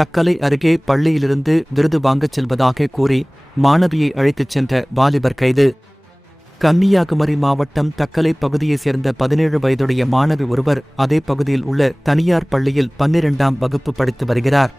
தக்கலை அருகே பள்ளியிலிருந்து விருது வாங்கச் செல்வதாக கூறி மாணவியை அழைத்துச் சென்ற வாலிபர் கைது. கன்னியாகுமரி மாவட்டம் தக்கலை பகுதியைச் சேர்ந்த பதினேழு வயதுடைய மாணவி ஒருவர் அதே பகுதியில் உள்ள தனியார் பள்ளியில் பன்னிரெண்டாம் வகுப்பு படித்து வருகிறார்.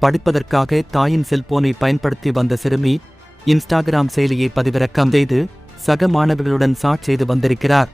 படிப்பதற்காக தாயின் செல்போனை பயன்படுத்தி வந்த சிறுமி இன்ஸ்டாகிராம் செயலியை பதிவிறக்கம் செய்து சக மாணவிகளுடன் சாட் செய்து வந்திருக்கிறார்.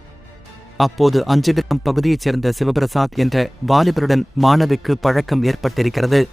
அப்போது அஞ்சுகிரம் பகுதியைச் சேர்ந்த சிவபிரசாத் என்ற வாலிபருடன் மாணவிக்கு பழக்கம் ஏற்பட்டிருக்கிறது.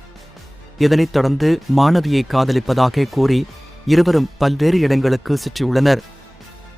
இதனைத் தொடர்ந்து மாணவியை காதலிப்பதாக கூறி இருவரும் பல்வேறு இடங்களுக்கு சுற்றியுள்ளனர்.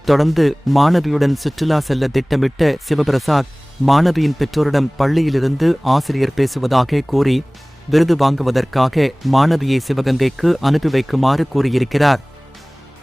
தொடர்ந்து மாணவியுடன் சுற்றுலா செல்ல திட்டமிட்ட சிவபிரசாத் மாணவியின் பெற்றோரிடம் பள்ளியிலிருந்து ஆசிரியர் பேசுவதாக கூறி விருது வாங்குவதற்காக மாணவியை சிவகங்கைக்கு அனுப்பி வைக்குமாறு கூறியிருக்கிறார்.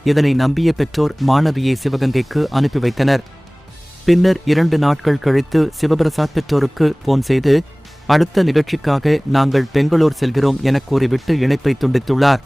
இதனை நம்பிய பெற்றோர் மாணவியை சிவகங்கைக்கு அனுப்பி வைத்தனர். பின்னர் இரண்டு நாட்கள் கழித்து சிவபிரசாத் பெற்றோருக்கு போன் செய்து அடுத்த நிகழ்ச்சிக்காக நாங்கள் பெங்களூர் செல்கிறோம் என கூறிவிட்டு இணைப்பை துண்டித்துள்ளார்.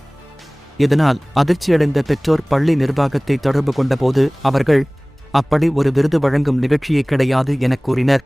இதனால் அதிர்ச்சியடைந்த பெற்றோர் பள்ளி நிர்வாகத்தை தொடர்பு கொண்டபோது அவர்கள் அப்படி ஒரு விருது வழங்கும் நிகழ்ச்சியே கிடையாது என கூறினர்.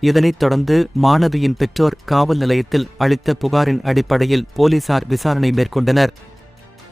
இதனைத் தொடர்ந்து மாணவியின் பெற்றோர் காவல் நிலையத்தில் அளித்த புகாரின் அடிப்படையில் போலீசார் விசாரணை மேற்கொண்டனர்.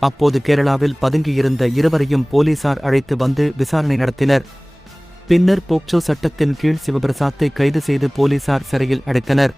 அப்போது கேரளாவில் பதுங்கியிருந்த இருவரையும் போலீசார் அழைத்து வந்து விசாரணை நடத்தினர். பின்னர் போக்சோ சட்டத்தின் கீழ் சிவபிரசாத்தை கைது செய்து போலீசார் சிறையில் அடைத்தனர்.